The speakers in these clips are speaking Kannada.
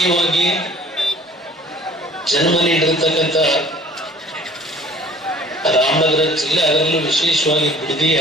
ರಾಜಕೀಯವಾಗಿ ಜನ್ಮ ನೀಡಿರ್ತಕ್ಕಂಥ ರಾಮನಗರ ಜಿಲ್ಲೆ ಅದರಲ್ಲೂ ವಿಶೇಷವಾಗಿ ಬಿಡದಿಯ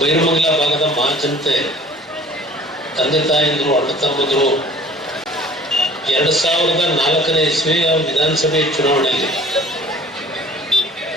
ಬೈರಮಂಗಲ ಭಾಗದ ಮಹಾಜನತೆ, ತಂದೆ ತಾಯಂದ್ರು ಅಣ್ಣ ತಮ್ಮದ್ರು, ಎರಡ್ ಸಾವಿರದ ನಾಲ್ಕನೇ ಇಸ್ವಿಯ ವಿಧಾನಸಭೆ ಚುನಾವಣೆಯಲ್ಲಿ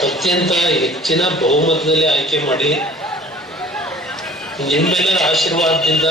ಅತ್ಯಂತ ಹೆಚ್ಚಿನ ಬಹುಮತದಲ್ಲಿ ಆಯ್ಕೆ ಮಾಡಿ ನಿಮ್ಮೆಲ್ಲರ ಆಶೀರ್ವಾದದಿಂದ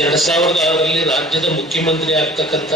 ಎರಡ್ ಸಾವಿರದ ಆರರಲ್ಲಿ ರಾಜ್ಯದ ಮುಖ್ಯಮಂತ್ರಿ ಆಗ್ತಕ್ಕಂತ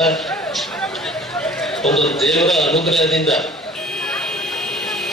ಒಂದು ದೇವರ ಅನುಗ್ರಹದಿಂದ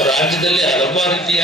ರಾಜ್ಯದಲ್ಲಿ ಹಲವಾರು ರೀತಿಯ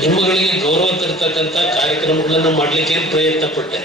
ನಿಮ್ಮಗಳಿಗೆ ಗೌರವ ತರ್ತಕ್ಕಂಥ ಕಾರ್ಯಕ್ರಮಗಳನ್ನು ಮಾಡ್ಲಿಕ್ಕೆ ಪ್ರಯತ್ನ ಪಟ್ಟೆ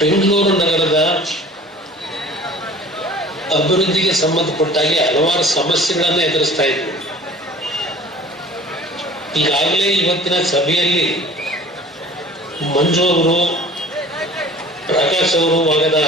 ಬೆಂಗಳೂರು ನಗರದ ಅಭಿವೃದ್ಧಿಗೆ ಸಂಬಂಧಪಟ್ಟಾಗಿ ಹಲವಾರು ಸಮಸ್ಯೆಗಳನ್ನ ಎದುರಿಸ್ತಾ ಇದ್ವಿ. ಈಗಾಗಲೇ ಇವತ್ತಿನ ಸಭೆಯಲ್ಲಿ ಮಂಜು ಅವರು, ಪ್ರಕಾಶ್ ಅವರು ಭಾಗದ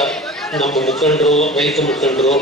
ನಮ್ಮ ಮುಖಂಡರು, ರೈತ ಮುಖಂಡರು,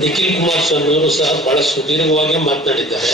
ನಿಖಿಲ್ ಕುಮಾರ್ ಸ್ವಾಮಿ ಅವರು ಸಹ ಬಹಳ ಸುದೀರ್ಘವಾಗಿ ಮಾತನಾಡಿದ್ದಾರೆ.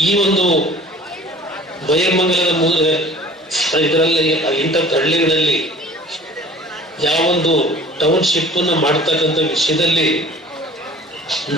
ಈ ಒಂದು ಬೈರ್ಮಂಗಲದ ಮೂಲ, ಇದರಲ್ಲಿ ಇಂಥ ಹಳ್ಳಿಗಳಲ್ಲಿ ಯಾವೊಂದು ಟೌನ್ಶಿಪ್ ಮಾಡ್ತಕ್ಕಂಥ ವಿಷಯದಲ್ಲಿ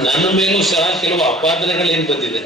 ನನ್ನ ಮೇಲೂ ಸಹ ಕೆಲವು ಅಪಾದನೆಗಳೇನು ಬಂದಿದೆ.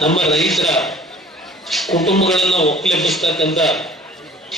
ನಮ್ಮ ರೈತರ ಕುಟುಂಬಗಳನ್ನ ಒಕ್ಕಲೆಬ್ಬಿಸ್ತಕ್ಕಂಥ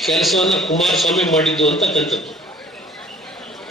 ಕೆಲಸವನ್ನ ಕುಮಾರಸ್ವಾಮಿ ಮಾಡಿದ್ದು ಅಂತಕ್ಕಂಥದ್ದು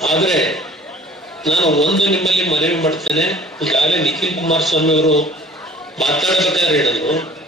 ಆದ್ರೆ ನಾನು ಒಂದು ನಿಮ್ಮಲ್ಲಿ ಮನವಿ ಮಾಡ್ತೇನೆ. ಈಗಾಗಲೇ ನಿಖಿಲ್ ಕುಮಾರಸ್ವಾಮಿ ಅವರು ಮಾತಾಡ್ಬೇಕಾದ್ರೆ ಹೇಳಿದ್ರು.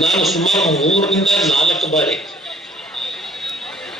ನಾನು ಸುಮಾರು ಮೂರರಿಂದ ನಾಲ್ಕು ಬಾರಿ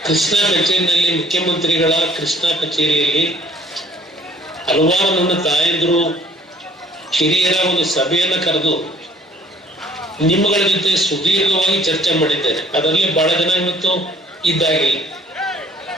ಕೃಷ್ಣ ಕಚೇರಿನಲ್ಲಿ ಮುಖ್ಯಮಂತ್ರಿಗಳ ಕೃಷ್ಣ ಕಚೇರಿಯಲ್ಲಿ ಹಲವಾರು ನನ್ನ ತಾಯಂದ್ರು, ಹಿರಿಯರ ಒಂದು ಸಭೆಯನ್ನ ಕರೆದು ನಿಮ್ಮಗಳ ಜೊತೆ ಸುದೀರ್ಘವಾಗಿ ಚರ್ಚೆ ಮಾಡಿದ್ದೇನೆ. ಅದರಲ್ಲಿ ಬಹಳ ಜನ ಇವತ್ತು ಇದ್ದಾಗಿ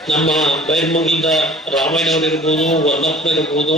ನಮ್ಮ ಬೈರ್ಮಂಗಲದ ರಾಮಾಯಣವ್ರು ಇರ್ಬೋದು ಇರ್ಬೋದು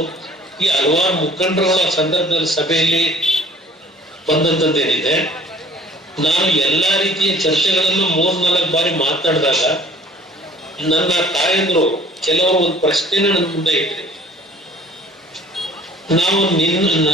ಈ ಹಲವಾರು ಮುಖಂಡರುಗಳ ಸಂದರ್ಭದಲ್ಲಿ ಸಭೆಯಲ್ಲಿ ಬಂದಂತದ್ದೇನಿದೆ ನಾನು ಎಲ್ಲಾ ರೀತಿಯ ಚರ್ಚೆಗಳನ್ನು ಮೂರ್ ನಾಲ್ಕು ಬಾರಿ ಮಾತನಾಡಿದಾಗ ನನ್ನ ತಾಯಂದ್ರು ಕೆಲವರು ಒಂದು ಪ್ರಶ್ನೆನ ನನ್ನ ಮುಂದೆ ಇಟ್ರಿ ನಾವು ನಿನ್ನ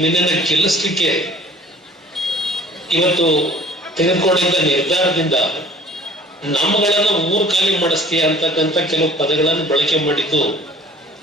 ನಿನ್ನನ್ನ ಗೆಲ್ಲಿಸ್ಲಿಕ್ಕೆ ಇವತ್ತು ತೆಗೆದುಕೊಂಡಂತ ನಿರ್ಧಾರದಿಂದ ನಮ್ಗಳನ್ನ ಊರ್ ಖಾಲಿ ಮಾಡಿಸ್ತೀಯ ಅಂತಕ್ಕಂಥ ಕೆಲವು ಪದಗಳನ್ನು ಬಳಕೆ ಮಾಡಿದ್ದು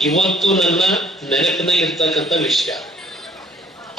ಇವತ್ತು ನನ್ನ ನೆನಪಿನಲ್ಲಿ ಇರ್ತಕ್ಕಂಥ ವಿಷಯ.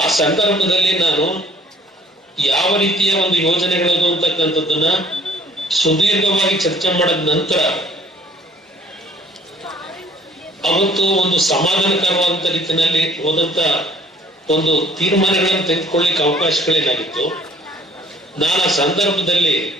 ಆ ಸಂದರ್ಭದಲ್ಲಿ ನಾನು ಯಾವ ರೀತಿಯ ಒಂದು ಯೋಜನೆಗಳದು ಅಂತಕ್ಕಂಥದ್ದನ್ನ ಸುದೀರ್ಘವಾಗಿ ಚರ್ಚೆ ಮಾಡಿದ ನಂತರ ಅವತ್ತು ಒಂದು ಸಮಾಧಾನಕರವಾದಂತ ರೀತಿಯಲ್ಲಿ ಹೋದಂತ ಒಂದು ತೀರ್ಮಾನಗಳನ್ನು ತೆಗೆದುಕೊಳ್ಳಿಕ್ಕೆ ಅವಕಾಶಗಳೇನಾಗಿತ್ತು? ನಾನು ಸಂದರ್ಭದಲ್ಲಿ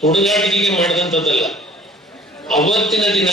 ಹುಡುಗಾಟಿಕೆಗೆ ಮಾಡಿದಂಥದ್ದಲ್ಲ. ಅವತ್ತಿನ ದಿನ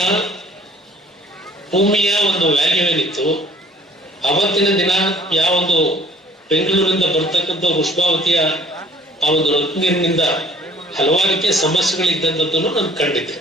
ಭೂಮಿಯ ಒಂದು ವ್ಯಾಲ್ಯೂ ಏನಿತ್ತು ಅವತ್ತಿನ ದಿನ ಯಾವೊಂದು ಬೆಂಗಳೂರಿಂದ ಬರ್ತಕ್ಕಂಥ ಪುಷ್ಪಾವತಿಯ ಆ ಒಂದು ನೀರಿನಿಂದ ಹಲವಾರು ರೀತಿಯ ಸಮಸ್ಯೆಗಳಿದ್ದಂಥದ್ದನ್ನು ನಾನು ಕಂಡಿದ್ದೆ.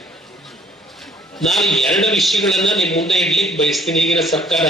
ನಾನು ಎರಡು ವಿಷಯಗಳನ್ನ ನಿಮ್ ಮುಂದೆ ಇಡ್ಲಿಕ್ಕೆ ಬಯಸ್ತೀನಿ. ಈಗಿನ ಸರ್ಕಾರ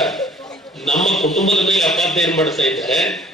ನಮ್ಮ ಕುಟುಂಬದ ಮೇಲೆ ಅಪಾರ್ಥ ಏನ್ ಮಾಡ್ತಾ ಇದ್ದಾರೆ.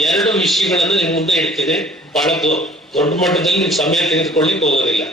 ಎರಡು ವಿಷಯಗಳನ್ನ ನಿಮ್ ಮುಂದೆ ಇಡ್ತೀನಿ. ಬಹಳ ದೊಡ್ಡ ಮಟ್ಟದಲ್ಲಿ ನಿಮ್ ಸಮಯ ತೆಗೆದುಕೊಳ್ಳಿಕ್ ಹೋಗೋದಿಲ್ಲ.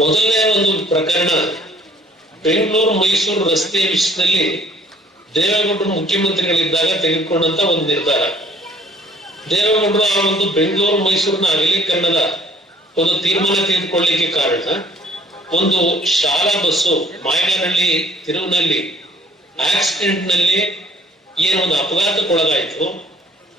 ಮೊದಲನೇ ಒಂದು ಪ್ರಕರಣ, ಬೆಂಗಳೂರು ಮೈಸೂರು ರಸ್ತೆ ವಿಷಯದಲ್ಲಿ ದೇವೇಗೌಡರು ಮುಖ್ಯಮಂತ್ರಿಗಳಿದ್ದಾಗ ತೆಗೆದುಕೊಂಡಂತ ಒಂದು ನಿರ್ಧಾರ. ದೇವೇಗೌಡರು ಆ ಒಂದು ಬೆಂಗಳೂರು ಮೈಸೂರಿನ ಅಗಲೀಕರಣದ ಒಂದು ತೀರ್ಮಾನ ತೆಗೆದುಕೊಳ್ಳಿಕ್ಕೆ ಕಾರಣ, ಒಂದು ಶಾಲಾ ಬಸ್ಸು ಮಾಯನಹಳ್ಳಿ ತಿರುವಿನಲ್ಲಿ ಆಕ್ಸಿಡೆಂಟ್ನಲ್ಲಿ ಏನೊಂದು ಅಪಘಾತಕ್ಕೊಳಗಾಯ್ತು.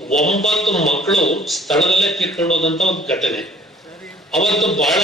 ಒಂಬತ್ತು ಮಕ್ಕಳು ಸ್ಥಳದಲ್ಲೇ ತೀರ್ಕೊಂಡು ಹೋದಂತ ಒಂದು ಘಟನೆ. ಅವತ್ತು ಬಹಳ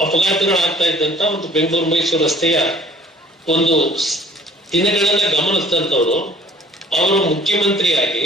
ಅಪಘಾತಗಳು ಆಗ್ತಾ ಇದ್ದಂತ ಒಂದು ಬೆಂಗಳೂರು ಮೈಸೂರು ರಸ್ತೆಯ ಒಂದು ದಿನಗಳನ್ನ ಗಮನಿಸಿದಂತವ್ರು, ಅವರು ಮುಖ್ಯಮಂತ್ರಿಯಾಗಿ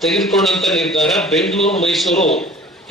ತೆಗೆದುಕೊಂಡಂತ ನಿರ್ಧಾರ ಬೆಂಗಳೂರು ಮೈಸೂರು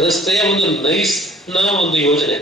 ರಸ್ತೆಯ ಒಂದು ನೈಸ್ನ ಒಂದು ಯೋಜನೆ.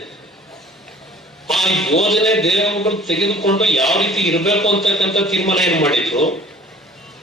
ಆ ಯೋಜನೆ ದೇವೇಗೌಡರು ತೆಗೆದುಕೊಂಡು ಯಾವ ರೀತಿ ಇರಬೇಕು ಅಂತಕ್ಕಂಥ ತೀರ್ಮಾನ ಏನ್ ಮಾಡಿದ್ರು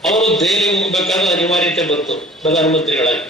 ಅವರು ದೆಹಲಿ ಹೋಗ್ಬೇಕಾದ ಅನಿವಾರ್ಯತೆ ಬಂತು ಪ್ರಧಾನಮಂತ್ರಿಗಳಾಗಿ.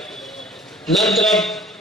ನಂತರ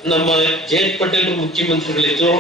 ನಮ್ಮ ಜಯಂತ್ ಪಟೇಲ್ ಮುಖ್ಯಮಂತ್ರಿಗಳಿದ್ರು.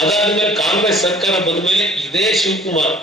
ಅದಾದ್ಮೇಲೆ ಕಾಂಗ್ರೆಸ್ ಸರ್ಕಾರ ಬಂದ ಮೇಲೆ ಇದೇ ಶಿವಕುಮಾರ್.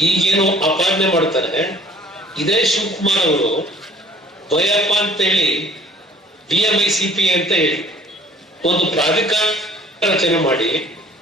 ಈಗೇನು ಅಪಾದನೆ ಮಾಡ್ತಾರೆ. ಇದೇ ಶಿವಕುಮಾರ್ ಅವರು ಭಯಪ್ಪ ಅಂತೇಳಿ D M I C P ಅಂತ ಹೇಳಿ ಒಂದು ಪ್ರಾಧಿಕಾರ ರಚನೆ ಮಾಡಿ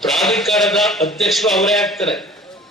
ಪ್ರಾಧಿಕಾರದ ಅಧ್ಯಕ್ಷರು ಅವರೇ ಆಗ್ತಾರೆ.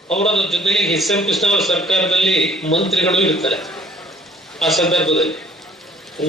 ಅವರ ಜೊತೆಗೆ ಎಸ್ ಎಂ ಕೃಷ್ಣ ಅವರ ಸರ್ಕಾರದಲ್ಲಿ ಮಂತ್ರಿಗಳು ಇರ್ತಾರೆ. ಆ ಸಂದರ್ಭದಲ್ಲಿ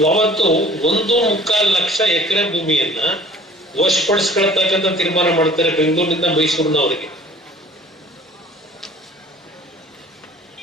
ಅವತ್ತು ಒಂದು ಮುಕ್ಕಾಲು ಲಕ್ಷ ಎಕರೆ ಭೂಮಿಯನ್ನ ವಶಪಡಿಸ್ಕೊಳ್ತಕ್ಕಂಥ ತೀರ್ಮಾನ ಮಾಡ್ತಾರೆ ಬೆಂಗಳೂರಿನಿಂದ ಮೈಸೂರಿನವರಿಗೆ.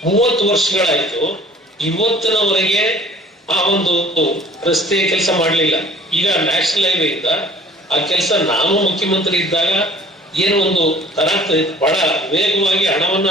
ಮೂವತ್ತು ವರ್ಷಗಳಾಯ್ತು, ಇವತ್ತಿನವರೆಗೆ ಆ ಒಂದು ರಸ್ತೆ ಕೆಲಸ ಮಾಡಲಿಲ್ಲ. ಈಗ ನ್ಯಾಷನಲ್ ಹೈವೇ ಇಂದ ಆ ಕೆಲಸ ನಾನು ಮುಖ್ಯಮಂತ್ರಿ ಇದ್ದಾಗ ಏನು ಒಂದು ತರ ಬಹಳ ವೇಗವಾಗಿ ಹಣವನ್ನ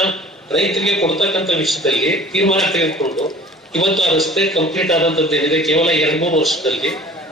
ರೈತರಿಗೆ ಕೊಡ್ತಕ್ಕಂಥ ವಿಷಯದಲ್ಲಿ ತೀರ್ಮಾನ ತೆಗೆದುಕೊಂಡು ಇವತ್ತು ಆ ರಸ್ತೆ ಕಂಪ್ಲೀಟ್ ಆದಂತದ್ದು ಏನಿದೆ? ಕೇವಲ ಎರಡ್ ಮೂರು ವರ್ಷದಲ್ಲಿ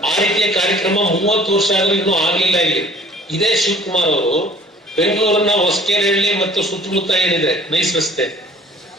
ಆ ರೀತಿಯ ಕಾರ್ಯಕ್ರಮ ಮೂವತ್ತು ವರ್ಷ ಆದ್ರೂ ಇನ್ನೂ ಆಗ್ಲಿಲ್ಲ ಇಲ್ಲಿ. ಇದೇ ಶಿವಕುಮಾರ್ ಅವರು ಬೆಂಗಳೂರನ್ನ ಹೊಸಕೆರೆಹಳ್ಳಿ ಮತ್ತು ಸುತ್ತಮುತ್ತ ಏನಿದೆ? ನೈಸ್ ರಸ್ತೆ.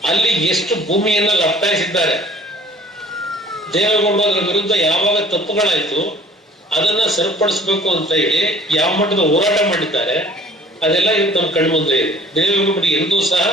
ಅಲ್ಲಿ ಎಷ್ಟು ಭೂಮಿಯನ್ನ ಲಪ್ತಾಯಿಸಿದ್ದಾರೆ ದೇವೇಗೌಡರ ವಿರುದ್ಧ ಯಾವಾಗ ತಪ್ಪುಗಳಾಯ್ತು, ಅದನ್ನ ಸರಿಪಡಿಸ್ಬೇಕು ಅಂತ ಹೇಳಿ ಯಾವ ಮಟ್ಟದ ಹೋರಾಟ ಮಾಡಿದ್ದಾರೆ, ಅದೆಲ್ಲ ಇವತ್ತು ನಮ್ಮ ಕಣ್ಮುಂದೆ ಇದೆ. ದೇವೇಗೌಡರು ಎಂದೂ ಸಹ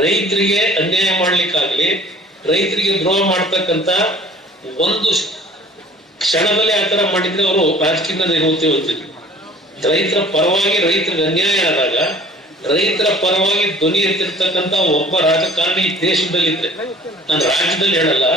ರೈತರಿಗೆ ಅನ್ಯಾಯ ಮಾಡ್ಲಿಕ್ಕಾಗ್ಲಿ ರೈತರಿಗೆ ದ್ರೋಹ ಮಾಡ್ತಕ್ಕಂತ ಒಂದು ಕ್ಷಣದಲ್ಲಿ ಆ ತರ ಮಾಡಿದ್ರೆ ಅವರು ರಾಜಕೀಯ ನಿವೃತ್ತಿ ಹೋಗ್ತೀವಿ ರೈತರ ಪರವಾಗಿ ರೈತರಿಗೆ ಅನ್ಯಾಯ ಆದಾಗ, ರೈತರ ಪರವಾಗಿ ಧ್ವನಿ ಎತ್ತಿರ್ತಕ್ಕಂತ ಒಬ್ಬ ರಾಜಕಾರಣಿ ಈ ದೇಶದಲ್ಲಿದ್ರೆ, ನಾನು ರಾಜ್ಯದಲ್ಲಿ ಹೇಳಲ್ಲ,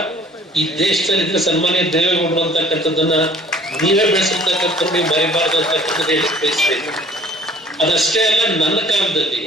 ಈ ದೇಶದಲ್ಲಿದ್ರೆ ಸನ್ಮಾನ್ಯ ದೇವೇಗೌಡರು ಅಂತಕ್ಕಂಥದ್ದನ್ನ ನೀವೇ ಬೆಳೆಸಿರ್ತಕ್ಕಂಥ ನೀವು ಮರಿಬಾರ್ದು ಅಂತಕ್ಕಂಥದ್ದು ಹೇಳಿ ಅದಷ್ಟೇ ಅಲ್ಲ, ನನ್ನ ಕಾಲದಲ್ಲಿ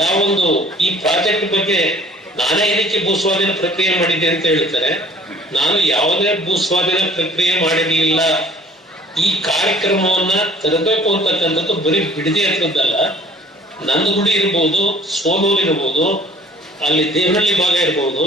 ಯಾವೊಂದು ಈ ಪ್ರಾಜೆಕ್ಟ್ ಬಗ್ಗೆ ನಾನೇ ಇದಕ್ಕೆ ಭೂಸ್ವಾಧೀನ ಪ್ರಕ್ರಿಯೆ ಮಾಡಿದ್ದೆ ಅಂತ ಹೇಳ್ತಾರೆ? ನಾನು ಯಾವುದೇ ಭೂಸ್ವಾಧೀನ ಪ್ರಕ್ರಿಯೆ ಮಾಡಿರಲಿಲ್ಲ. ಈ ಕಾರ್ಯಕ್ರಮವನ್ನ ತರಬೇಕು ಅಂತಕ್ಕಂಥದ್ದು ಬರೀ ಬಿಡದಿ ಹತ್ರದ್ದಲ್ಲ ನಂದಗುಡಿ ಇರ್ಬೋದು ಸೋಲೂರು ಇರ್ಬೋದು, ಅಲ್ಲಿ ದೇವನಹಳ್ಳಿ ಭಾಗ ಇರ್ಬೋದು,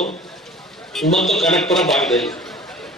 ಮತ್ತು ಕನಕಪುರ ಭಾಗದಲ್ಲಿ.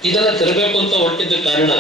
ಇದನ್ನ ತರಬೇಕು ಅಂತ ಹೊರಟಿದ್ದ ಕಾರಣ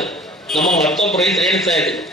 ನಮ್ಮ ಮತ್ತೊಬ್ಬ ರೈತರು ಹೇಳ್ತಾ ಇದ್ದೀನಿ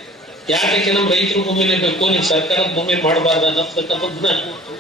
ಯಾಕೆ ನಮ್ಮ ರೈತರು ಭೂಮಿನೇ ಬೇಕು, ನೀವು ಸರ್ಕಾರದ ಭೂಮಿ ಮಾಡಬಾರ್ದು ಅನ್ನತಕ್ಕಂಥದ್ದನ್ನ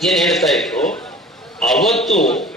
ಏನ್ ಹೇಳ್ತಾ ಇದ್ರು? ಅವತ್ತು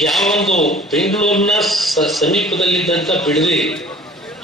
ಯಾವೊಂದು ಬೆಂಗಳೂರಿನ ಸ- ಸಮೀಪದಲ್ಲಿದ್ದಂತ ಬಿಡದಿ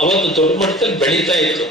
ಅವತ್ತು ದೊಡ್ಡ ಮಟ್ಟದಲ್ಲಿ ಬೆಳೀತಾ ಇತ್ತು.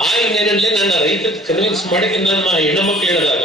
ಆ ಹಿನ್ನೆಲೆಯಲ್ಲಿ ನನ್ನ ರೈತ ಕನ್ವಿನ್ಸ್ ಮಾಡಿ ನನ್ನ ಹೆಣ್ಣುಮಕ್ಳು ಹೇಳಿದಾಗ,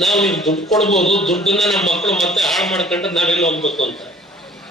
ನಾವು ದುಡ್ಡು ಕೊಡ್ಬೋದು, ದುಡ್ಡನ್ನ ನಮ್ಮ ಮಕ್ಕಳು ಮತ್ತೆ ಹಾಳು ಮಾಡ್ಕೊಂಡ್ರೆ ನಾವೆಲ್ಲ ಹೋಗ್ಬೇಕು ಅಂತ.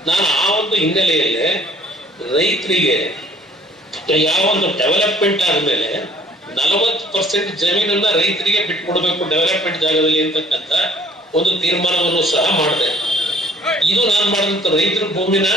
ನಾನು ಆ ಒಂದು ಹಿನ್ನೆಲೆಯಲ್ಲಿ ರೈತರಿಗೆ ಯಾವ ಒಂದು ಡೆವಲಪ್ಮೆಂಟ್ ಆದ್ಮೇಲೆ ನಲವತ್ತು ಪರ್ಸೆಂಟ್ ಜಮೀನನ್ನ ರೈತರಿಗೆ ಬಿಟ್ಕೊಡ್ಬೇಕು ಡೆವಲಪ್ಮೆಂಟ್ ಜಾಗದಲ್ಲಿ ಅಂತಕ್ಕಂಥ ಒಂದು ತೀರ್ಮಾನವನ್ನು ಸಹ ಮಾಡಿದೆ. ಇದು ನಾನು ಮಾಡಿದಂತ ರೈತರ ಭೂಮಿನ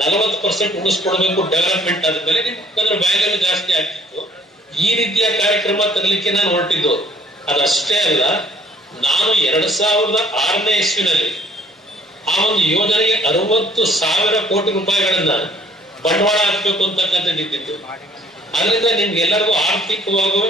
ನಲವತ್ತು ಪರ್ಸೆಂಟ್ ಉಳಿಸ್ಕೊಡ್ಬೇಕು ಡೆವಲಪ್ಮೆಂಟ್ ಆದ್ಮೇಲೆ ನಿಮ್ಗೆ ವ್ಯಾಲ್ಯೂ ಜಾಸ್ತಿ ಆಗ್ತಿತ್ತು. ಈ ರೀತಿಯ ಕಾರ್ಯಕ್ರಮ ತರಲಿಕ್ಕೆ ನಾನು ಹೊರಟಿದ್ದು. ಅದಷ್ಟೇ ಅಲ್ಲ, ನಾನು ಎರಡ್ ಸಾವಿರದ ಆರನೇ ಇಸ್ವಿನಲ್ಲಿ ಆ ಒಂದು ಯೋಜನೆಗೆ ಅರವತ್ತು ಸಾವಿರ ಕೋಟಿ ರೂಪಾಯಿಗಳನ್ನ ಬಂಡವಾಳ ಹಾಕ್ಬೇಕು ಅಂತಕ್ಕಂಥದ್ದಿದ್ದು ಅದರಿಂದ ನಿಮ್ಗೆಲ್ಲರಿಗೂ ಆರ್ಥಿಕವಾಗಿ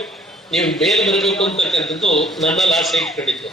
ನೀವು ಮೇಲ್ ಬರಬೇಕು ಅಂತಕ್ಕಂಥದ್ದು ನನ್ನ ಆಸೆ ಇಟ್ಕೊಂಡಿದ್ದು.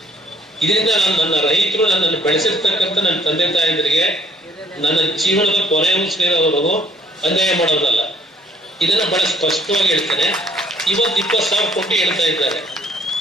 ಇದರಿಂದ ನಾನು ನನ್ನ ರೈತರು ನನ್ನನ್ನು ಬೆಳೆಸಿರ್ತಕ್ಕಂಥ ನನ್ನ ತಂದೆ ತಾಯಂದಿರಿಗೆ ನನ್ನ ಜೀವನದ ಕೊನೆ ಅವರು ಅನ್ಯಾಯ ಮಾಡೋದಲ್ಲ. ಇದನ್ನ ಬಹಳ ಸ್ಪಷ್ಟವಾಗಿ ಹೇಳ್ತೇನೆ. ಇವತ್ತು ಇಪ್ಪತ್ತು ಸಾವಿರ ಕೋಟಿ ಹೇಳ್ತಾ ಇದ್ದಾರೆ.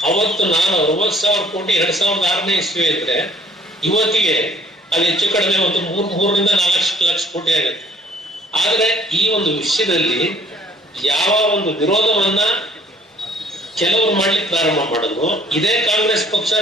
ಅವತ್ತು ನಾನು ಅರವತ್ತು ಸಾವಿರ ಕೋಟಿ, ಎರಡ್ ಸಾವಿರದ ಆರನೇ ಇಸ್ವಿ ಅಂದ್ರೆ ಇವತ್ತಿಗೆ ಅದು ಹೆಚ್ಚು ಕಡಿಮೆ ಒಂದು ಮೂರ್, ಮೂರರಿಂದ ನಾಲ್ಕು ಲಕ್ಷ ಕೋಟಿ ಆಗುತ್ತೆ. ಆದ್ರೆ ಈ ಒಂದು ವಿಷಯದಲ್ಲಿ ಯಾವ ಒಂದು ವಿರೋಧವನ್ನ ಕೆಲವರು ಮಾಡ್ಲಿಕ್ಕೆ ಪ್ರಾರಂಭ ಮಾಡಿದ್ರು. ಇದೇ ಕಾಂಗ್ರೆಸ್ ಪಕ್ಷ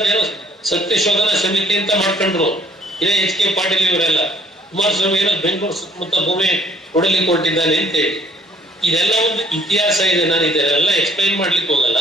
ಸತ್ಯ ಶೋಧನಾ ಸಮಿತಿ ಅಂತ ಮಾಡ್ಕೊಂಡ್ರು. ಇದೇ ಎಚ್ ಕೆ ಪಾಟೀಲ್ ಇವರೆಲ್ಲ. ಕುಮಾರಸ್ವಾಮಿ ಏನೋ ಬೆಂಗಳೂರು ಸುತ್ತಮುತ್ತ ಭೂಮಿ ಕೊಡಲಿ ಕೊಟ್ಟಿದ್ದಾನೆ ಅಂತ ಹೇಳಿ. ಇದೆಲ್ಲ ಒಂದು ಇತಿಹಾಸ ಇದೆ. ನಾನು ಇದೆಲ್ಲ ಎಕ್ಸ್ಪ್ಲೈನ್ ಮಾಡ್ಲಿಕ್ಕೆ ಹೋಗಲ್ಲ.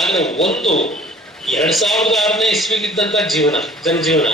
ಆದ್ರೆ ಒಂದು ಎರಡ್ ಸಾವಿರದ ಆರನೇ ಇಸ್ವಿಗಿದ್ದಂತ ಜೀವನ, ಜನಜೀವನ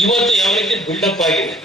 ಇವತ್ತು ಯಾವ ರೀತಿ ಬಿಲ್ಡಪ್ ಆಗಿದೆ?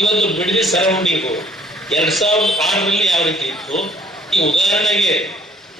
ಇವತ್ತು ಬಿಡದಿ ಸರೌಂಡಿಂಗು ಎರಡ್ ಸಾವಿರದ ಆರರಲ್ಲಿ ಯಾವ ರೀತಿ ಇತ್ತು? ಈ ಉದಾಹರಣೆಗೆ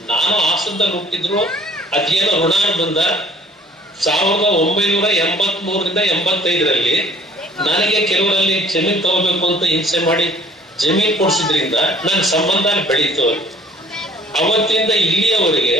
ನಾನು ಹಾಸನದಲ್ಲಿ ಹುಟ್ಟಿದ್ರು ಅದೇನೋ ಋಣ ಬಂದ ಸಾವಿರದ ಒಂಬೈನೂರ ಎಂಬತ್ ಮೂರರಿಂದ ಎಂಬತ್ತೈದರಲ್ಲಿ ನನಗೆ ಕೆಲವರಲ್ಲಿ ಜಮೀನ್ ತಗೋಬೇಕು ಅಂತ ಹಿಂಸೆ ಮಾಡಿ ಜಮೀನ್ ಕೊಡಿಸಿದ್ರಿಂದ ನನ್ನ ಸಂಬಂಧ ಬೆಳೀತು. ಅವತ್ತಿಂದ ಇಲ್ಲಿಯವರೆಗೆ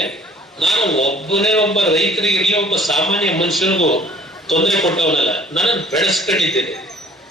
ನಾನು ಒಬ್ಬನೇ ಒಬ್ಬ ರೈತರಿಗೆ ಇರಲಿ ಒಬ್ಬ ಸಾಮಾನ್ಯ ಮನುಷ್ಯನಿಗೂ ತೊಂದರೆ ಕೊಟ್ಟವನಲ್ಲ, ನನ್ನನ್ನು ಬೆಳೆಸ್ಕೊಂಡಿದ್ದೇನೆ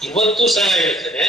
ಇವತ್ತು ಸಹ ಹೇಳ್ತೇನೆ,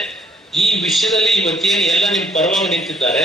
ಈ ವಿಷಯದಲ್ಲಿ ಇವತ್ತೇನು ಎಲ್ಲ ನಿಮ್ ಪರವಾಗಿ ನಿಂತಿದ್ದಾರೆ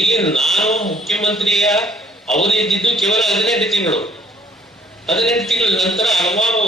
ಇಲ್ಲಿ ನಾನು ಮುಖ್ಯಮಂತ್ರಿಯ ಇದ್ದಿದ್ದು ಕೇವಲ ಹದಿನೆಂಟು ತಿಂಗಳು ಹದಿನೆಂಟು ತಿಂಗಳ ನಂತರ ಹಲವಾರು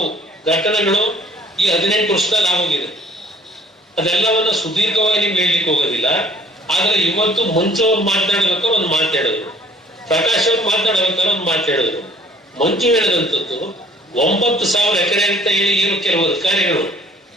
ಘಟನೆಗಳು ಈ ಹದಿನೆಂಟು ವರ್ಷದಲ್ಲಿ ಆಗೋಗಿದೆ. ಅದೆಲ್ಲವನ್ನ ಸುದೀರ್ಘವಾಗಿ ನೀವು ಹೇಳಲಿಕ್ಕೆ ಹೋಗೋದಿಲ್ಲ. ಆದ್ರೆ ಇವತ್ತು ಮಂಚು ಅವ್ರು ಒಂದು ಮಾತಾಡಿದ್ರು ಪ್ರಕಾಶ್ ಅವ್ರು ಮಾತನಾಡ್ಬೇಕಾದ್ರೆ ಒಂದು ಮಾತಾಡಿದ್ರು ಮಂಚು ಹೇಳಿದಂಥದ್ದು ಒಂಬತ್ತು ಸಾವಿರ ಎಕರೆ ಅಂತ ಹೇಳಿ ಏನು ಕೆಲವು ಅಧಿಕಾರಿಗಳು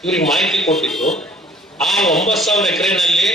ಇವ್ರಿಗೆ ಮಾಹಿತಿ ಕೊಟ್ಟಿದ್ರು. ಆ ಒಂಬತ್ತು ಸಾವಿರ ಎಕರೆನಲ್ಲಿ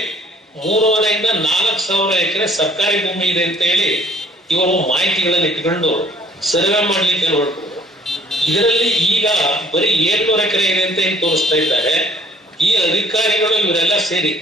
ಮೂರುವರೆಯಿಂದ ನಾಲ್ಕು ಸಾವಿರ ಎಕರೆ ಸರ್ಕಾರಿ ಭೂಮಿ ಇದೆ ಅಂತ ಹೇಳಿ ಇವರು ಮಾಹಿತಿಗಳನ್ನು ಇಟ್ಕೊಂಡು ಸರ್ವೆ ಮಾಡ್ಲಿಕ್ಕೆ ನೋಡ್ಬೋದು. ಇದರಲ್ಲಿ ಈಗ ಬರೀ ಏಳ್ನೂರ ಎಕರೆ ಇದೆ ಅಂತ ತೋರಿಸ್ತಾ ಇದ್ದಾರೆ. ಈ ಅಧಿಕಾರಿಗಳು ಇವರೆಲ್ಲ ಸೇರಿ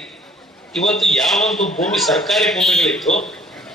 ಇವತ್ತು ಯಾವೊಂದು ಭೂಮಿ ಸರ್ಕಾರಿ ಭೂಮಿಗಳಿತ್ತು,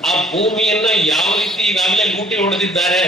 ಆ ಭೂಮಿಯನ್ನ ಯಾವ ರೀತಿ ಈಗಾಗಲೇ ಲೂಟಿ ಹೊಡೆದಿದ್ದಾರೆ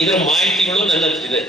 ಇದರ ಮಾಹಿತಿಗಳು ನನ್ನ ಹತ್ರ ಇದೆ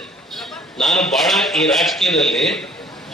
ನಾನು ಬಹಳ ಈ ರಾಜಕೀಯದಲ್ಲಿ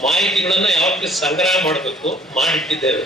ಮಾಹಿತಿಗಳನ್ನ ಯಾವ ಸಂಗ್ರಹ ಮಾಡಬೇಕು, ಮಾಡಿಟ್ಟಿದ್ದೇವೆ.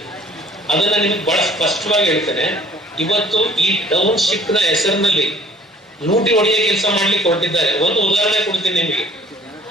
ಅದನ್ನ ನಿಮ್ಗೆ ಬಹಳ ಸ್ಪಷ್ಟವಾಗಿ ಹೇಳ್ತೇನೆ. ಇವತ್ತು ಈ ಟೌನ್ಶಿಪ್ನ ಹೆಸರಿನಲ್ಲಿ ಲೂಟಿ ಹೊಡೆಯ ಕೆಲಸ ಮಾಡ್ಲಿಕ್ಕೆ ಹೊರಟಿದ್ದಾರೆ. ಒಂದು ಉದಾಹರಣೆ ಕೊಡ್ತೀನಿ ನಿಮಗೆ.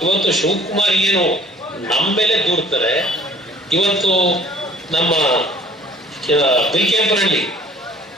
ಇವತ್ತು ಶಿವಕುಮಾರ್ ಏನು ನಮ್ಮ ಮೇಲೆ ದೂರ್ತಾರೆ. ಇವತ್ತು ನಮ್ಮ ಬಿಲ್ಕೆಂಪನಹಳ್ಳಿ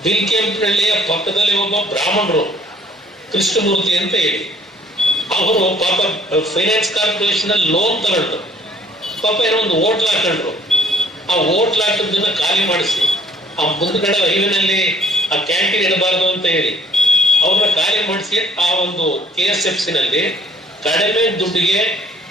ಬಿಲ್ಕೆಂಪನಹಳ್ಳಿಯ ಪಕ್ಕದಲ್ಲಿ ಒಬ್ಬ ಬ್ರಾಹ್ಮಣರು, ಕೃಷ್ಣಮೂರ್ತಿ ಅಂತ ಹೇಳಿ. ಅವರು ಪಾಪ ಫೈನಾನ್ಸ್ ಕಾರ್ಪೊರೇಷನ್ ಅಲ್ಲಿ ಲೋನ್ ತಗೊಂಡ್ರು. ಪಾಪ ಏನೋ ಒಂದು ಹೋಟ್ಲ್ ಹಾಕೊಂಡ್ರು. ಆ ಹೋಟ್ಲ್ ಹಾಕಿದ್ದನ್ನ ಖಾಲಿ ಮಾಡಿಸಿ, ಆ ಮುಂದ್ಗಡೆ ಹೈವೇನಲ್ಲಿ ಆ ಕ್ಯಾಂಟೀನ್ ಇಡಬಾರ್ದು ಅಂತ ಹೇಳಿ. ಅವ್ರನ್ನ ಕಾರ್ಯ ಮಾಡಿಸಿ ಆ ಒಂದು ಕೆ ಎಸ್ ಎಫ್ ಸಿ ನಲ್ಲಿ ಕಡಿಮೆ ದುಡ್ಡಿಗೆ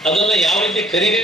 ಅದನ್ನ ಯಾವ ರೀತಿ ಖರೀದಿ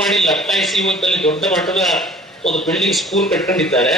ಮಾಡಿ ಲಟ್ಟಾಯಿಸಿ ಇವತ್ತಲ್ಲಿ ದೊಡ್ಡ ಮಟ್ಟದ ಒಂದು ಬಿಲ್ಡಿಂಗ್ ಸ್ಕೂಲ್ ಕಟ್ಕೊಂಡಿದ್ದಾರೆ.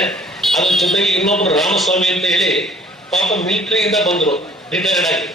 ಅದ್ರ ಜೊತೆಗೆ ಇನ್ನೊಬ್ರು ರಾಮಸ್ವಾಮಿ ಅಂತ ಹೇಳಿ ಪಾಪ ಮಿಲಿಟರಿಯಿಂದ ಬಂದ್ರು ರಿಟೈರ್ಡ್ ಆಗಿ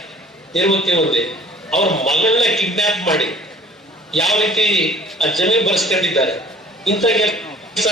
ನಿವೃತ್ತಿ ಒಂದೇ. ಅವ್ರ ಮಗಳನ್ನ ಕಿಡ್ನಾಪ್ ಮಾಡಿ ಯಾವ ರೀತಿ ಆ ಜಮೀನ್ ಬರ್ಸ್ಕೊಂಡಿದ್ದಾರೆ. ಇಂಥ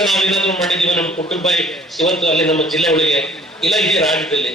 ನಾವೇನಾದ್ರೂ ಮಾಡಿದೀವಿ ನಮ್ಮ ಕುಟುಂಬ, ಇವತ್ತು ಅಲ್ಲಿ ನಮ್ಮ ಜಿಲ್ಲೆ ಒಳಗೆ, ಇಲ್ಲ ಇಡೀ ರಾಜ್ಯದಲ್ಲಿ.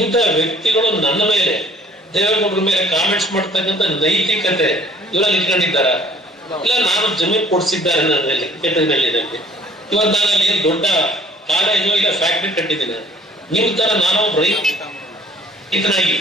ಇಂಥ ವ್ಯಕ್ತಿಗಳು ನನ್ನ ಮೇಲೆ, ದೇವೇಗೌಡರ ಮೇಲೆ ಕಾಮೆಂಟ್ಸ್ ಮಾಡ್ತಕ್ಕಂಥ ನೈತಿಕತೆ ಇವರಲ್ಲಿ ಇಟ್ಕೊಂಡಿದ್ದಾರ. ಇಲ್ಲ, ನಾನು ಜಮೀನ್ ಕೊಡ್ಸಿದ್ದಾರೆ ನನ್ನ ಮೇಲೆ ಕೆಟ್ಟದಲ್ಲಿ ನನಗೆ ಇವತ್ತು ನಾನು ಅಲ್ಲಿ ದೊಡ್ಡ ಕಾಲೇಜು ಇಲ್ಲ ಫ್ಯಾಕ್ಟ್ರಿ ಕಟ್ಟಿದ್ದೀನಿ. ನಿಮ್ ತರ ನಾನು ಒಬ್ಬ ರೈತನಾಗಿ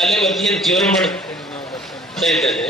ಅಲ್ಲಿ ಒಂದು ಏನು ಜೀವನ ಮಾಡ್ತಾ ಇದ್ದೇನೆ,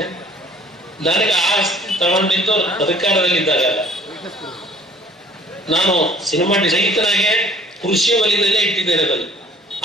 ನನಗೆ ಆ ಆಸ್ತಿ ತಗೊಂಡಿದ್ದು ಅಧಿಕಾರದಲ್ಲಿದ್ದಾಗ ನಾನು ಸಿನಿಮಾ ರೈತನಾಗೆ ಕೃಷಿ ವಲಯದಲ್ಲೇ ಇಟ್ಟಿದ್ದೇನೆ ಅದನ್ನು.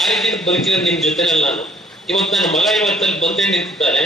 ಆ ರೀತಿ ನಿಮ್ ಜೊತೆನಲ್ಲ ನಾನು. ಇವತ್ತು ನನ್ನ ಮಗ ಇವತ್ತಲ್ಲಿ ಬಂದೇ ನಿಂತಿದ್ದಾನೆ.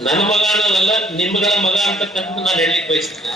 ನನ್ನ ಮಗ ಅನ್ನೋದಲ್ಲ, ನಿಮ್ಗಳ ಮಗ ಅಂತಕ್ಕಂಥ ನಾನು ಹೇಳಲಿಕ್ಕೆ ಬಯಸ್ತೇನೆ.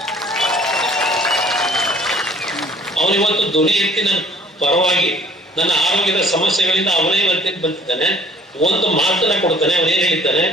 ಅವನು ಇವತ್ತು ಧ್ವನಿ ಎತ್ತಿ ನನ್ನ ಪರವಾಗಿ ನನ್ನ ಆರೋಗ್ಯದ ಸಮಸ್ಯೆಗಳಿಂದ ಅವನೇ ಇವತ್ತಿಗೆ ಬಂದಿದ್ದಾನೆ. ಒಂದು ಮಾತನ್ನ ಕೊಡ್ತಾನೆ ಅವನೇನ್ ಹೇಳಿದ್ದಾನೆ.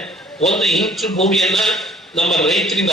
ಒಂದು ಇಂಚು ಭೂಮಿಯನ್ನ ನಮ್ಮ ರೈತರಿಂದ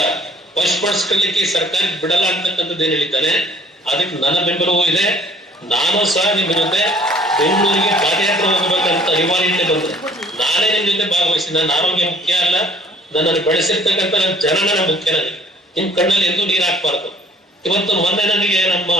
ವಶಪಡಿಸ್ಕೊಳ್ಳಿಕ್ಕೆ ಸರ್ಕಾರ ಬಿಡಲ್ಲ ಅಂತಕ್ಕಂಥದ್ದು ಏನ್ ಹೇಳಿದ್ದಾನೆ? ಅದಕ್ಕೆ ನನ್ನ ಬೆಂಬಲವೂ ಇದೆ. ನಾನು ಸಹ ನಿಮ್ಮ ಜೊತೆ ಬೆಂಗಳೂರಿಗೆ ಪಾದಯಾತ್ರೆ ಹೋಗಬೇಕಂತ ಅನಿವಾರ್ಯತೆ ಬಂತು. ನಾನೇ ನಿಮ್ಮ ಜೊತೆ ಭಾಗವಹಿಸಿ, ನನ್ನ ಆರೋಗ್ಯ ಮುಖ್ಯ ಅಲ್ಲ, ನನ್ನನ್ನು ಬೆಳೆಸಿರ್ತಕ್ಕಂಥ ನನ್ನ ಜನನ ಮುಖ್ಯ ನನಗೆ. ನಿಮ್ ಕಣ್ಣಲ್ಲಿ ಎಂದೂ ನೀರು ಹಾಕ್ಬಾರ್ದು. ಇವತ್ತು ಮೊನ್ನೆ ನನಗೆ ನಮ್ಮ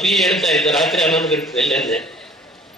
ಪಿ ಹೇಳ್ತಾ ಇದ್ದ, ರಾತ್ರಿ ಹನ್ನೊಂದು ಗಂಟೆ ಎಲ್ಲೆಂದೆ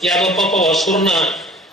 ಯಾವ ಪಾಪ ಹೊಸೂರ್ನ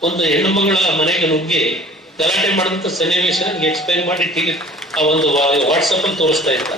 ಒಂದು ಹೆಣ್ಣು ಮಗಳ ಮನೆಗೆ ನುಗ್ಗಿ ಗಲಾಟೆ ಮಾಡಿದಂತ ಸನ್ನಿವೇಶ ನನಗೆ ಎಕ್ಸ್ಪ್ಲೈನ್ ಮಾಡಿ ಟಿವಿ ಆ ಒಂದು ವಾಟ್ಸಪ್ ಅಲ್ಲಿ ತೋರಿಸ್ತಾ ಇದ್ದ.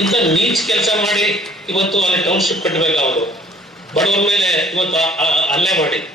ಇಂಥ ನೀಚ್ ಕೆಲಸ ಮಾಡಿ ಇವತ್ತು ಅಲ್ಲಿ ಟೌನ್ಶಿಪ್ ಕಟ್ಟಬೇಕು ಅವರು. ಬಡವರ ಮೇಲೆ ಇವತ್ತು ಹಲ್ಲೆ ಮಾಡಿ.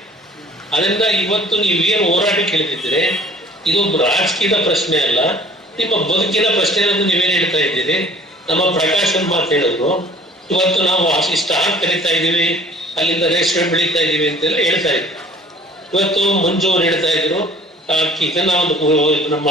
ಅದರಿಂದ ಇವತ್ತು ನೀವು ಏನು ಹೋರಾಟ ಕೇಳ್ತಿದ್ದೀರಿ? ಇದು ರಾಜಕೀಯದ ಪ್ರಶ್ನೆ ಅಲ್ಲ. ನಿಮ್ಮ ಬದುಕಿನ ಪ್ರಶ್ನೆ ಅನ್ನೋದು ನೀವೇನು ಹೇಳ್ತಾ ಇದ್ದೀರಿ? ನಮ್ಮ ಪ್ರಕಾಶ್ ಅಂತ ಮಾತು ಹೇಳಿದ್ರು. ಇವತ್ತು ನಾವು ಇಷ್ಟ ಹಾಕಿ ಕರಿತಾ ಇದ್ದೀವಿ. ಅಲ್ಲಿಂದ ರೇಷ್ಮೆ ಬೆಳೀತಾ ಇದ್ದೀವಿ ಅಂತೆಲ್ಲ ಹೇಳ್ತಾ ಇದ್ರು. ಇವತ್ತು ಮಂಜು ಅವ್ರು ಹೇಳ್ತಾ ಇದ್ರು ಇದನ್ನ ಒಂದು ನಮ್ಮ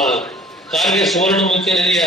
ಕಾಲುವೆ ಸುವರ್ಣಮುಖಿ ನದಿಯ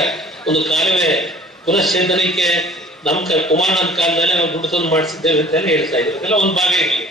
ಒಂದು ಕಾಲುವೆ ಪುನಶ್ಚೇತನಕ್ಕೆ ನಮ್ಮ ಕುಮಾರ್ ಕುಮಾರನ ಕಾಲದಲ್ಲಿ ನಾವು ದುಡ್ಡು ತಂದು ಮಾಡಿಸಿದ್ದೇವೆ ಅಂತ ಹೇಳ್ತಾ ಇದ್ರು. ಅದೆಲ್ಲ ಒಂದು ಭಾಗ ಇರಲಿ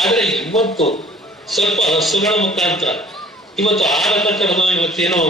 ಆದ್ರೆ ಇವತ್ತು ಸ್ವಲ್ಪ ಹಸುಗಳ ಮುಖಾಂತರ, ಇವತ್ತು ಆಹಾರ ಕರೆದು ಇವತ್ತೇನೋ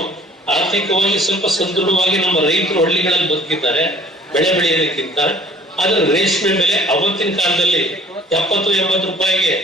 ಆರ್ಥಿಕವಾಗಿ ಸ್ವಲ್ಪ ಸದೃಢವಾಗಿ ನಮ್ಮ ರೈತರು ಹಳ್ಳಿಗಳಲ್ಲಿ ಬದುಕಿದ್ದಾರೆ, ಬೆಳೆ ಬೆಳೆಯೋದಕ್ಕಿಂತ ಆದ್ರೆ ರೇಷ್ಮೆ ಬೆಲೆ ಅವತ್ತಿನ ಕಾಲದಲ್ಲಿ ಎಪ್ಪತ್ತು, ಎಂಬತ್ತು ರೂಪಾಯಿಗೆ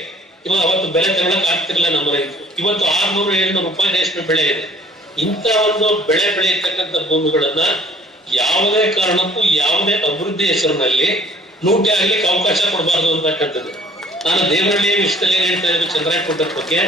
ಇವಾಗ ಅವತ್ತು ಬೆಲೆ ತಗೊಳಕ್ ಆಗ್ತಿರ್ಲಿಲ್ಲ ನಮ್ಮ ರೈತರು. ಇವತ್ತು ಆರ್ನೂರು, ಏಳ್ನೂರು ರೂಪಾಯಿ ರೇಷ್ಮೆ ಬೆಳೆ ಇದೆ. ಇಂಥ ಒಂದು ಬೆಳೆ ಬೆಳೆಯತಕ್ಕಂಥ ಭೂಮಿಗಳನ್ನ ಯಾವುದೇ ಕಾರಣಕ್ಕೂ ಯಾವುದೇ ಅಭಿವೃದ್ಧಿ ಹೆಸರಿನಲ್ಲಿ ಲೂಟಿ ಆಗ್ಲಿಕ್ಕೆ ಅವಕಾಶ ಕೊಡಬಾರದು ಅಂತಕ್ಕಂಥದ್ದು. ನಾನು ದೇವರಲ್ಲಿ ವಿಷಯದಲ್ಲಿ ಏನ್ ಹೇಳ್ತಾ ಇದ್ದೀನಿ ಚಂದ್ರಾಯಪಟ್ಟದ ಬಗ್ಗೆ,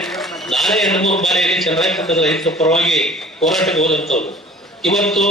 ನಾನೇ ಎರಡು ಮೂರು ಬಾರಿಯಲ್ಲಿ ಚಂದ್ರಾಯಪಟ್ಟದ ರೈತರ ಪರವಾಗಿ ಹೋರಾಟಕ್ಕೆ ಹೋದಂತವ್ರು ಇವತ್ತು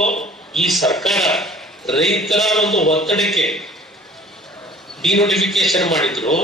ಈ ಸರ್ಕಾರ ರೈತರ ಒಂದು ಒತ್ತಡಕ್ಕೆ ಡಿನೋಟಿಫಿಕೇಶನ್ ಮಾಡಿದ್ರು.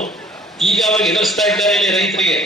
ಈಗ ಅವಾಗ ಎದುರಿಸ್ತಾ ಇದ್ದಾರೆ ಇಲ್ಲಿ ರೈತರಿಗೆ.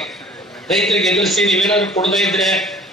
ರೈತರಿಗೆ ಎದುರಿಸಿ ನೀವೇನಾದ್ರು ಕೊಡದೇ ಇದ್ರೆ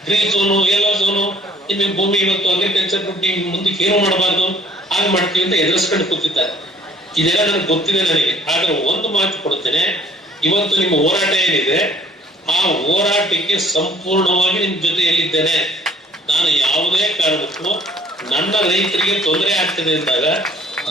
ಗ್ರೀನ್ ಝೋನು ಯೆಲ್ಲೋ ಝೋನು ನಿಮಗೆ ಭೂಮಿ ಇವತ್ತು ಅಗ್ರಿಕಲ್ಚರ್ ದುಡ್ಡು ಮುಂದಕ್ಕೆ ಏನು ಮಾಡಬಾರ್ದು, ಹಾಗೆ ಮಾಡ್ತೀವಿ ಅಂತ ಎದುರಿಸ್ಕೊಂಡು ಕೂತಿದ್ದಾರೆ. ಇದೆಲ್ಲ ನನಗೆ ಗೊತ್ತಿದೆ ನನಗೆ. ಆದ್ರೆ ಒಂದು ಮಾತು ಕೊಡ್ತೇನೆ ಇವತ್ತು ನಿಮ್ಮ ಹೋರಾಟ ಏನಿದೆ, ಆ ಹೋರಾಟಕ್ಕೆ ಸಂಪೂರ್ಣವಾಗಿ ನಿಮ್ ಜೊತೆಯಲ್ಲಿದ್ದೇನೆ ನಾನು ಯಾವುದೇ ಕಾರಣಕ್ಕೂ ನನ್ನ ರೈತರಿಗೆ ತೊಂದರೆ ಆಗ್ತದೆ ಅಂದಾಗ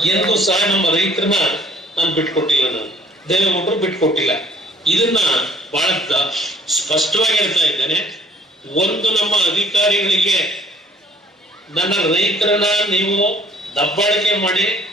ಎಂದು ಸಹ ನಮ್ಮ ರೈತರನ್ನ ನಾನು ಬಿಟ್ಕೊಟ್ಟಿಲ್ಲ ನಾನು. ದೇವೇಗೌಡರು ಬಿಟ್ಕೊಟ್ಟಿಲ್ಲ. ಇದನ್ನ ಬಹಳ ಸ್ಪಷ್ಟವಾಗಿ ಹೇಳ್ತಾ ಇದ್ದೇನೆ. ಒಂದು ನಮ್ಮ ಅಧಿಕಾರಿಗಳಿಗೆ, ನನ್ನ ರೈತರನ್ನ ನೀವು ದಬ್ಬಾಳಿಕೆ ಮಾಡಿ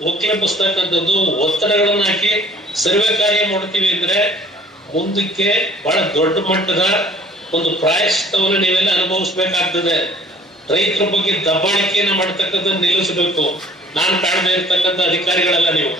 ಒಕ್ಕಲೆಬ್ಬಿಸ್ತಕ್ಕಂಥದ್ದು ಒತ್ತಡಗಳನ್ನ ಹಾಕಿ ಸರ್ವೆ ಕಾರ್ಯ ಮಾಡ್ತೀವಿ ಅಂದ್ರೆ ಮುಂದಕ್ಕೆ ಬಹಳ ದೊಡ್ಡ ಮಟ್ಟದ ಒಂದು ಪ್ರಾಯಶ್ಚಿತ್ತವನ್ನು ನೀವೆಲ್ಲ ಅನುಭವಿಸ್ಬೇಕಾಗ್ತದೆ. ರೈತರ ಬಗ್ಗೆ ದಬ್ಬಾಳಿಕೆಯನ್ನ ಮಾಡ್ತಕ್ಕಂಥದ್ದು ನಿಲ್ಲಿಸಬೇಕು. ನಾನು ಕಾಣದೇ ಇರ್ತಕ್ಕಂಥ ಅಧಿಕಾರಿಗಳಲ್ಲ ನೀವು.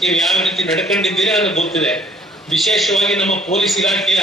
ನೀವು ಯಾವ ರೀತಿ ನಡ್ಕೊಂಡಿದ್ದೀರಿ ಅನ್ನೋದು ಗೊತ್ತಿದೆ. ವಿಶೇಷವಾಗಿ ನಮ್ಮ ಪೊಲೀಸ್ ಇಲಾಖೆಯ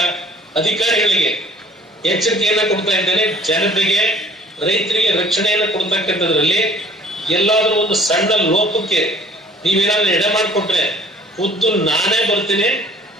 ಅಧಿಕಾರಿಗಳಿಗೆ. ಎಚ್ಚರಿಕೆಯನ್ನ ಕೊಡ್ತಾ ಇದ್ದೇನೆ. ಜನತೆಗೆ, ರೈತರಿಗೆ ರಕ್ಷಣೆಯನ್ನು ಕೊಡ್ತಕ್ಕಂಥದ್ರಲ್ಲಿ ಎಲ್ಲಾದ್ರೂ ಒಂದು ಸಣ್ಣ ಲೋಪಕ್ಕೆ ನೀವೇನಾದ್ರೂ ಎಡೆ ಮಾಡಿಕೊಟ್ರೆ ಖುದ್ದು ನಾನೇ ಬರ್ತೀನಿ.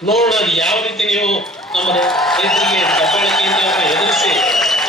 ನೋಡೋಣ ಯಾವ ರೀತಿ ನೀವು ನಮ್ಮ ರೈತರಿಗೆ ದಬ್ಬಾಳಿಕೆಯಿಂದ ಎದುರಿಸಿ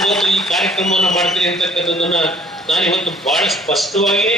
ಇವತ್ತು ಈ ಕಾರ್ಯಕ್ರಮವನ್ನು ಮಾಡ್ತೀನಿ ಅಂತಕ್ಕಂಥದ್ದನ್ನ ನಾನು ಇವತ್ತು ಬಹಳ ಸ್ಪಷ್ಟವಾಗಿ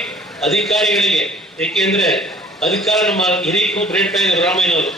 ಅಧಿಕಾರಿಗಳಿಗೆ, ಏಕೆಂದ್ರೆ ಅಧಿಕಾರ ನಮ್ಮ ಹಿರಿಯರು ಹೇಳ್ತಾ ಇದ್ದಾರೆ ರಾಮಯ್ಯನವರು,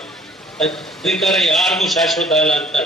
ಅಧಿಕಾರ ಯಾರಿಗೂ ಶಾಶ್ವತ ಅಲ್ಲ ಅಂತ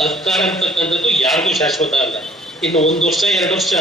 ಅಧಿಕಾರ ಅಂತಕ್ಕಂಥದ್ದು ಯಾರಿಗೂ ಶಾಶ್ವತ ಅಲ್ಲ. ಇನ್ನು ಒಂದು ವರ್ಷ, ಎರಡು ವರ್ಷ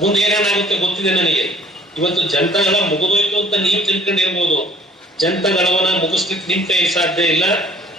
ಮುಂದೆ ಏನೇನಾಗುತ್ತೆ ಗೊತ್ತಿದೆ ನನಗೆ. ಇವತ್ತು ಜನತಾಗಳ ಮುಗಿದೋಯ್ತು ಅಂತ ನೀವು ತಿಳ್ಕೊಂಡಿರ್ಬೋದು. ಜನತಾಗಳವನ್ನ ಮುಗಿಸ್ಲಿಕ್ಕೆ ನಿಮ್ ಕೈ ಸಾಧ್ಯ ಇಲ್ಲ.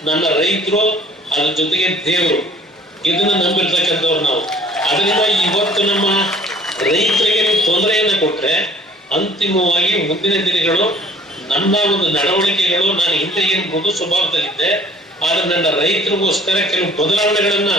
ನನ್ನ ರೈತರು, ಅದ್ರ ಜೊತೆಗೆ ದೇವರು. ಇದನ್ನ ನಂಬಿರ್ತಕ್ಕಂಥವ್ರು ನಾವು. ಅದರಿಂದ ಇವತ್ತು ನಮ್ಮ ರೈತರಿಗೆ ತೊಂದರೆಯನ್ನ ಕೊಟ್ರೆ ಅಂತಿಮವಾಗಿ ಮುಂದಿನ ದಿನಗಳು ನನ್ನ ಒಂದು ನಡವಳಿಕೆಗಳು, ನಾನು ಹಿಂದೆ ಏನು ಮೃದು ಸ್ವಭಾವದಲ್ಲಿದ್ದೆ ಆದ್ರೆ ನನ್ನ ರೈತರಿಗೋಸ್ಕರ ಕೆಲವು ಬದಲಾವಣೆಗಳನ್ನ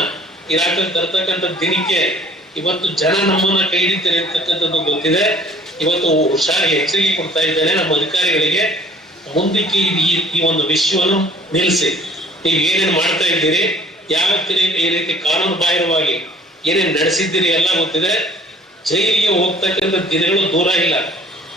ಇರಾಕಲ್ಲಿ ತರ್ತಕ್ಕಂಥ ದಿನಕ್ಕೆ ಇವತ್ತು ಜನ ನಮ್ಮನ್ನ ಕೈ ಹಿಡಿತಾರೆ ಅಂತಕ್ಕಂಥದ್ದು ಗೊತ್ತಿದೆ. ಇವತ್ತು ಹುಷಾರಿಗೆ ಎಚ್ಚರಿಕೆ ಕೊಡ್ತಾ ಇದ್ದೇನೆ. ನಮ್ಮ ಅಧಿಕಾರಿಗಳಿಗೆ ಮುಂದಕ್ಕೆ ಈ- ಒಂದು ವಿಷಯವನ್ನು ನಿಲ್ಲಿಸಿ. ನೀವು ಏನೇನು ಮಾಡ್ತಾ ಇದ್ದೀರಿ? ಯಾವ ಈ ರೀತಿ ಕಾನೂನು ಬಾಹಿರವಾಗಿ ಏನೇನ್ ನಡೆಸಿದ್ದೀರಿ ಎಲ್ಲ ಗೊತ್ತಿದೆ. ಜೈಲಿಗೆ ಹೋಗ್ತಕ್ಕಂಥ ದಿನಗಳು ದೂರ ಇಲ್ಲ.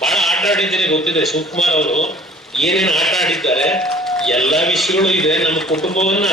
ಬಹಳ ಆಟ ಆಡಿದ್ದೀರಿ ಗೊತ್ತಿದೆ. ಶಿವಕುಮಾರ್ ಅವರು ಏನೇನು ಆಟ ಆಡಿದ್ದಾರೆ. ಎಲ್ಲಾ ವಿಷಯಗಳು ಇದೆ. ನಮ್ಮ ಕುಟುಂಬವನ್ನ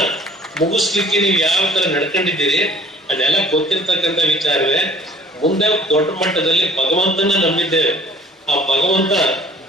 ಮುಗಿಸ್ಲಿಕ್ಕೆ ನೀವು ಯಾವ ತರ ನಡ್ಕೊಂಡಿದ್ದೀರಿ ಅದೆಲ್ಲ ಗೊತ್ತಿರ್ತಕ್ಕಂಥ ವಿಚಾರವೇ. ಮುಂದೆ ದೊಡ್ಡ ಮಟ್ಟದಲ್ಲಿ ಭಗವಂತನ ನಂಬಿದ್ದೇವೆ. ಆ ಭಗವಂತ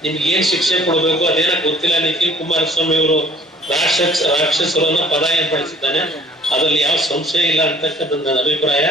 ನಿಮ್ಗೆ ಏನ್ ಶಿಕ್ಷೆ ಕೊಡಬೇಕು ಅದೇನ ಗೊತ್ತಿಲ್ಲ. ನಿಖಿಲ್ ಕುಮಾರಸ್ವಾಮಿ ಅವರು ರಾಕ್ಷಸ, ರಾಕ್ಷಸರನ್ನ ಪದ ಏರ್ಪಡಿಸಿದ್ದಾನೆ. ಅದ್ರಲ್ಲಿ ಯಾವ ಸಂಶಯ ಇಲ್ಲ ಅಂತಕ್ಕಂಥ ನನ್ನ ಅಭಿಪ್ರಾಯ.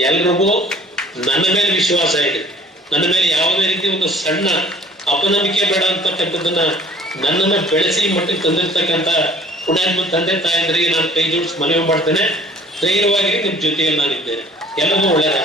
ಎಲ್ರಿಗೂ ನನ್ನ ಮೇಲೆ ವಿಶ್ವಾಸ ಇದೆ. ನನ್ನ ಮೇಲೆ ಯಾವುದೇ ರೀತಿ ಒಂದು ಸಣ್ಣ ಅಪನಂಬಿಕೆ ಬೇಡ ಅಂತಕ್ಕಂಥದ್ದನ್ನ ನನ್ನನ್ನ ಬೆಳೆಸಿ ಮಟ್ಟಿಗೆ ತಂದಿರ್ತಕ್ಕಂಥ ಪುಣ್ಯಾತ್ಮ ತಂದೆ ತಾಯಂದ್ರಿಗೆ ನಾನು ಕೈ ಜೋಡಿಸಿ ಮನವಿ ಮಾಡ್ತೇನೆ. ಧೈರ್ಯವಾಗಿ ನಿಮ್ ಜೊತೆಯಲ್ಲಿ ನಾನಿದ್ದೇನೆ. ಎಲ್ಲವೂ ಒಳ್ಳೆಯದ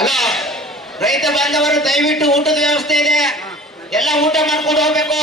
ಅಲ್ಲ, ರೈತ ಬಾಂಧವರು ದಯವಿಟ್ಟು ಊಟದ ವ್ಯವಸ್ಥೆ ಇದೆ. ಎಲ್ಲ ಊಟ ಮಾಡ್ಕೊಂಡು ಹೋಗ್ಬೇಕು.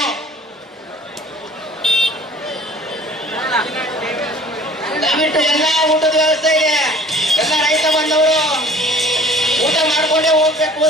ದಯವಿಟ್ಟು ಎಲ್ಲ ಊಟದ ವ್ಯವಸ್ಥೆ ಇದೆ. ಎಲ್ಲ ರೈತ ಬಂದವರು ಊಟ ಮಾಡ್ಕೊಂಡೇ ಹೋಗ್ಬೇಕು.